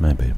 maybe.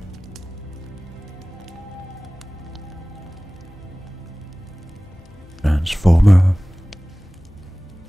Transformer.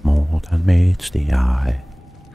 More than meets the eye.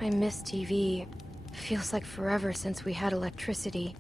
I miss TV. Feels like forever since we had electricity.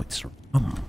It's rum.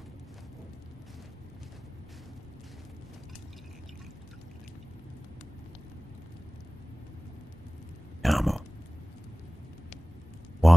Ammo.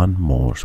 One more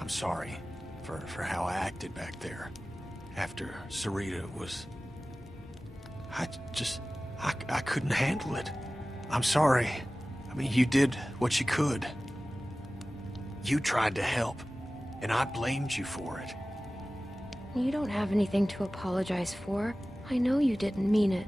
I'm sorry for, for how I acted back there. After Sarita was. I just. I, I couldn't handle it. I'm sorry. I mean, you did what you could. You tried to help, and I blamed you for it. You don't have anything to apologize for. I know you didn't mean it.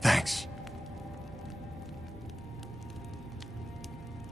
Thanks.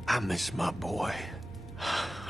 I miss my boy.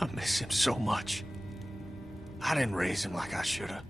I miss him so much. I didn't raise him like I should have.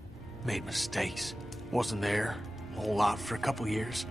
Made mistakes. Wasn't there a whole lot for a couple years.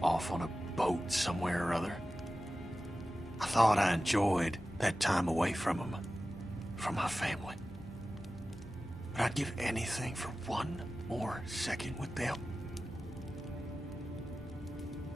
Off on a boat somewhere or other. I thought I enjoyed that time away from him. From my family. But I'd give anything for one more second with them.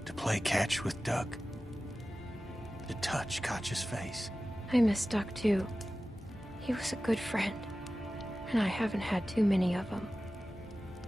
To play catch with Duck. To touch Katjaa's face. I miss Duck too. He was a good friend. And I haven't had too many of them.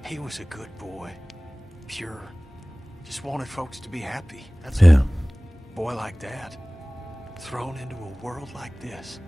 He was a good boy. Pure. Just wanted folks to be happy. That's Yeah. a boy like that. Thrown into a world like this.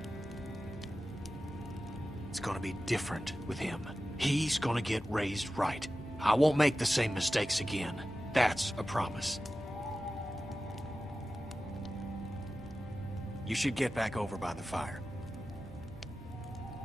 It's gonna be different with him. He's gonna get raised right. I won't make the same mistakes again. That's a promise. You should get back over by the fire.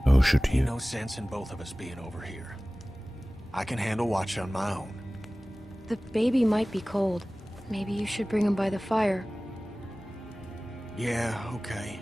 Oh, should Ain't you? no sense in both of us being over here. I can handle watch on my own. The baby might be cold. Maybe you should bring him by the fire. Yeah, okay.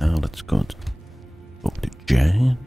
Now let's go to, talk to Jane.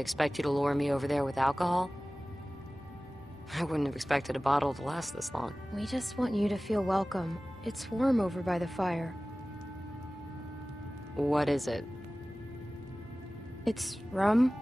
Expect you to lure me over there with alcohol? I wouldn't have expected a bottle to last this long. We just want you to feel welcome. It's warm over by the fire. What is it? It's rum.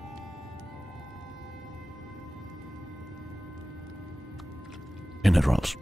minerals.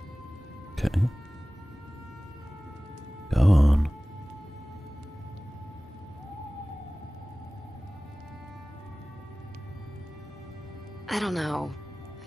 I don't know.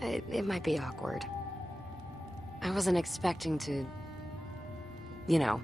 It, it might be awkward. I wasn't expecting to. You know,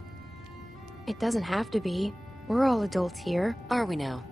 It doesn't have to be. We're all adults here. are we now?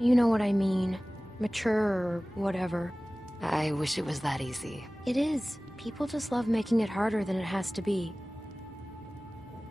You know what I mean. Mature or whatever. I wish it was that easy. It is. People just love making it harder than it has to be.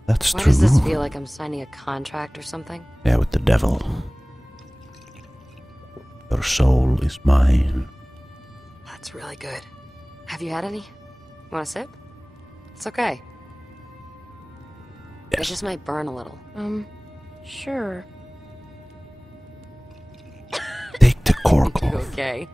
That's Why true. does this feel like I'm signing a contract or something? Yeah, with the devil. Your soul is mine. That's really good. Have you had any? Want a sip? It's okay. It just might burn a little. Um, sure. Take the cork off. okay?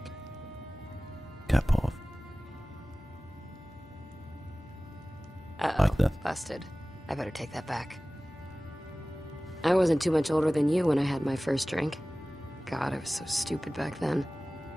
Cap off. Uh-oh. Like that. Busted. I better take that back. I wasn't too much older than you when I had my first drink. God, I was so stupid back then.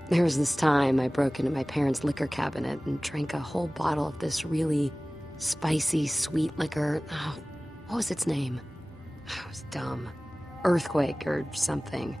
There was this time I broke into my parents' liquor cabinet and drank a whole bottle of this really spicy, sweet liquor. Oh, what was its name? I was dumb. Earthquake or something.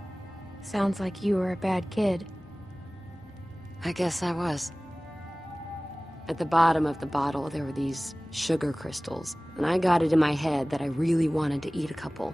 Sounds like you were a bad kid. I guess I was. At the bottom of the bottle, there were these sugar crystals, and I got it in my head that I really wanted to eat a couple.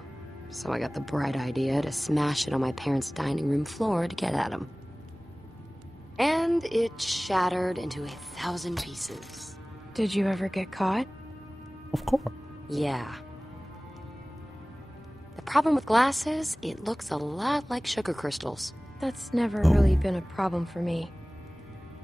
So I got the bright idea to smash it on my parents' dining room floor to get at them. And it shattered into a thousand pieces. Did you ever get caught? Of course. Yeah. The problem with glass is, it looks a lot like sugar crystals. That's never Oh. really been a problem for me.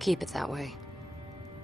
Keep it that way.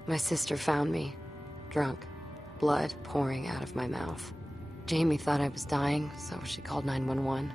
My sister found me, drunk, blood pouring out of my mouth. Jamie thought I was dying, so she called 911.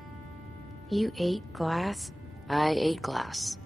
You ate glass? I ate glass.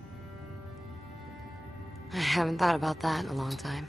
I haven't thought about that in a long time.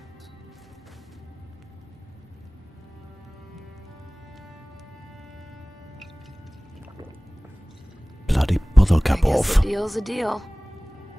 Bloody bottle I cap guess off. a deal's a deal.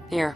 Here.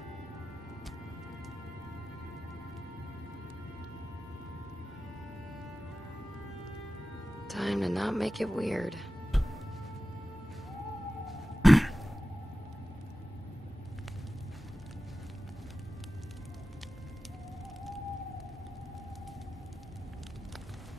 Time to not make it weird.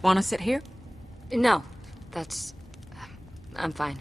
Want to sit here? No, that's. I'm fine.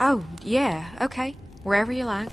Oh, yeah, okay. Wherever you like.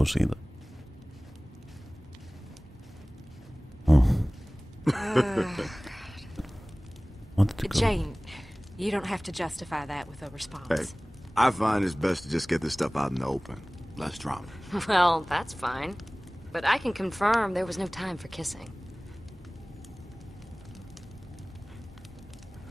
Go see that. Oh. Wanted to go. Jane, you don't have to justify that with a response. Hey, I find it's best to just get this stuff out in the open. Less drama. Well, that's fine. But I can confirm there was no time for kissing.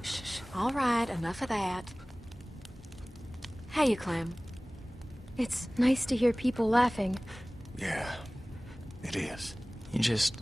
Shh, shh. All right, enough of that. Hey, you, Clem. It's nice to hear people laughing. Yeah, it is. You just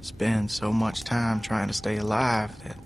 spend so much time trying to stay alive that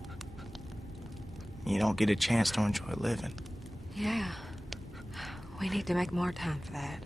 you don't get a chance to enjoy living. Yeah. We need to make more time for that.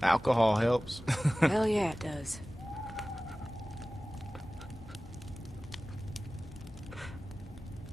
Alcohol helps. Hell yeah, it does.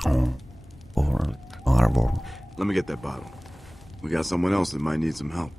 Oh. Or Arvo. Let me get that bottle. We got someone else that might need some help.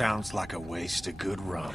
Sounds like a waste of good rum.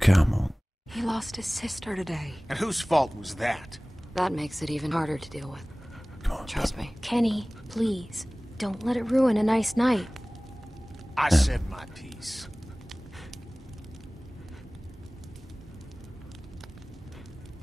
Come on. He lost his sister today. And whose fault was that? That makes it even harder to deal with. God. Trust me. Kenny, please, don't let it ruin a nice night. I said my piece.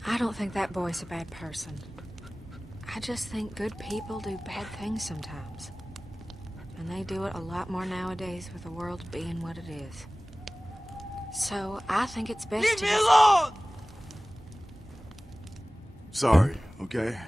I don't think that boy's a bad person. I just think good people do bad things sometimes. And they do it a lot more nowadays with the world being what it is. So I think it's best Leave to alone. Sorry, okay?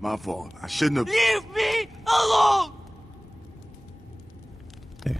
My fault. I shouldn't have. Leave me alone. Hey.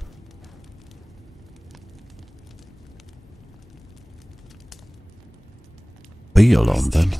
Be alone then.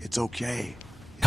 It's okay.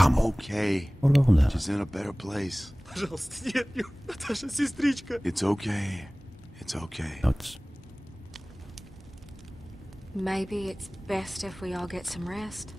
Come on. Okay. Alone then. She's in a better place. Пожалуйста, нет, Наташа, сестричка. It's okay. It's okay. No, it's Maybe it's best if we all get some rest.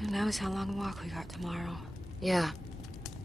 Who knows how long a walk we got tomorrow? Yeah,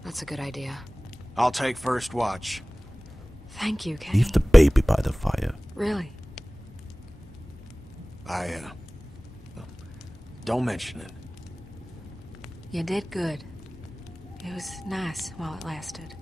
that's a good idea. I'll take first watch. Thank you, Kenny. leave the baby by the fire. Really? I, uh. Don't mention it. You did good. It was nice while it lasted.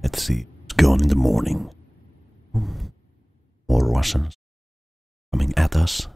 Let's see. It's gone in the morning. More Russians coming at us.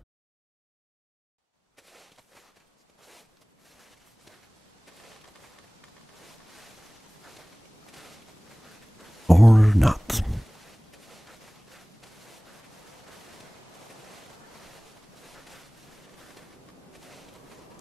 Or not.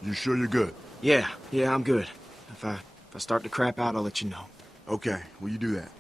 You sure you're good? Yeah, yeah, I'm good. If I if I start to crap out, I'll let you know. Okay, will you do that?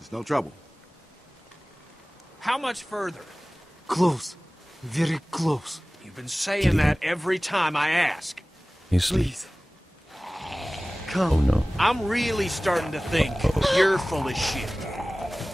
It's no trouble. How much further? Close. Very close. You've been saying that every time I ask. Easily. Come. Oh no. I'm really starting to think you're full of shit.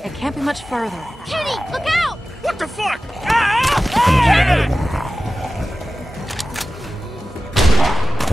It can't be much further. Kenny, look out! What the fuck? Ah!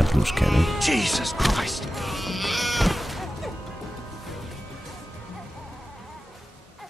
Can't lose Jesus Christ!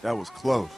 That was close.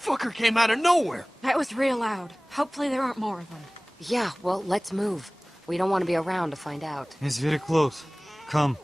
Fucker came out of nowhere. That was real loud. Hopefully there aren't more of them. Yeah, well, let's move. We don't want to be around to find out. It's very close. Come.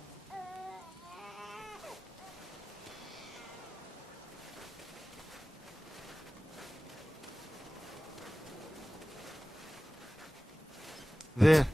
There.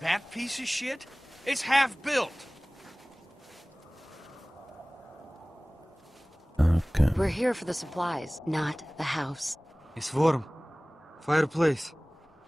That piece of shit? It's half built. Okay. We're here for the supplies, not the house. It's warm. Fireplace.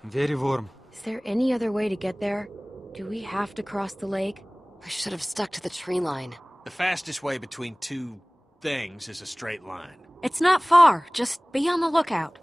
Very warm. Is there any other way to get there? Do we have to cross the lake? We should have stuck to the tree line. The fastest way between two things is a straight line. It's not far. Just be on the lookout.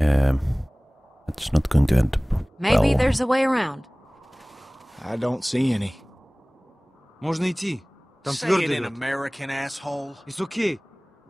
Um, it's not going to end. Maybe well. there's a way around. I don't see any. Можно идти. Там Say it твердый in лед. American, asshole. It's okay.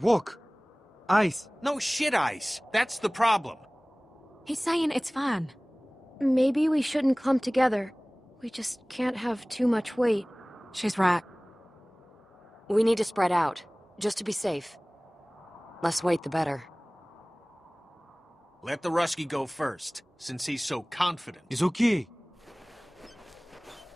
Walk. Ice. No shit ice. That's the problem. He's saying it's fine. Maybe we shouldn't clump together. We just can't have too much weight. She's right. We need to spread out, just to be safe. Less weight, the better. Let the Rusky go first, since he's so confident. It's okay.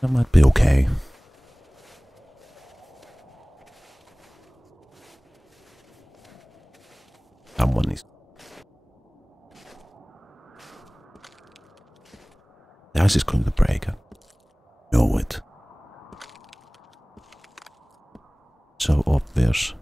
That might be okay. Someone is. The ice is going to break. I know it. So obvious.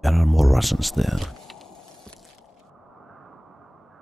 There are more Russians there.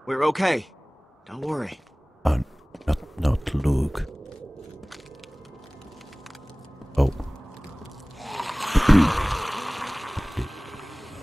We're okay. Don't worry. Oh, not, not Luke. Oh,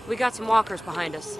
We got some walkers behind us.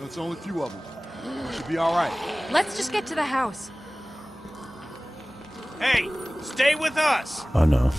That's only a few of them. Should be all right. Let's just get to the house. Hey, stay with us! oh no.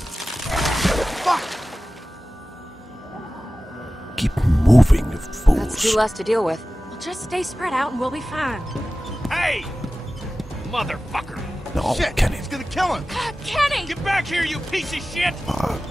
Keep moving, you fools. That's two less to deal with. We'll just stay spread out and we'll be fine. Hey! Motherfucker! no, Shit, Kenny. He's gonna kill him. God, Kenny! Get back here, you piece of shit! Fuck.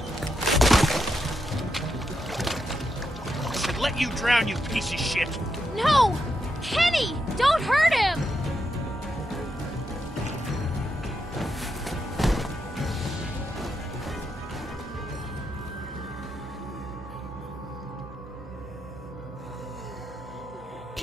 I should let you drown, you piece of shit! No! Kenny! Don't hurt him!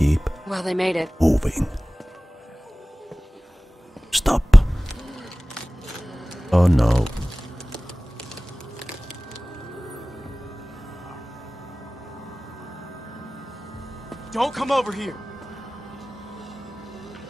Keep Well, they made it. moving. Stop. Oh no. Don't come over here.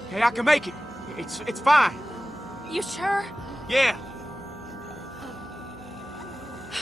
Hey, I can make it. It's it's fine. You sure? Yeah,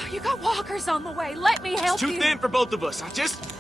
You got walkers on the way. Let me help it's too you. thin for both of us. I just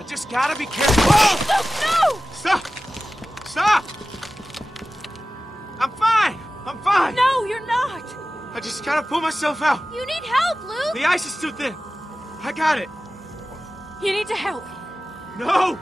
I just gotta be careful. Oh! No! Stop! Stop! I'm fine. I'm fine. No, you're not. I just gotta pull myself out. You need help, Luke. The ice is too thin. I got it. You need to help. No!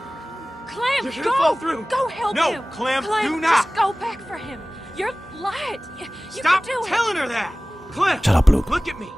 Clem, You're gonna go. fall through. Go help No, him. Clem, Clem, do not. Just go back for him. You're light. You, you Stop can do telling her that. Clem, Shut up, Luke. look at me.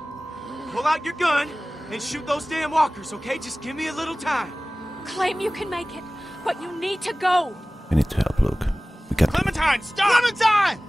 Pull out your gun and shoot those damn walkers, okay? Just give me a little time. It. Clem you can make it, but you need to go. We need to help Luke. We got Clementine, stop! Clementine!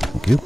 Thank you.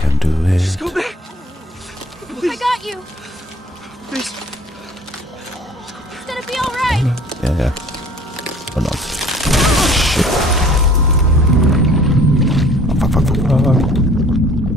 Can do it. Just go back. I got you. Please. It's gonna be all right. Yeah, yeah. Or not. Shit. Oh, fuck, fuck, fuck, fuck.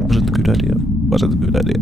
Was it a good idea? Was it a good idea?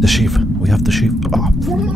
The sheaf. We have the sheaf. Ah.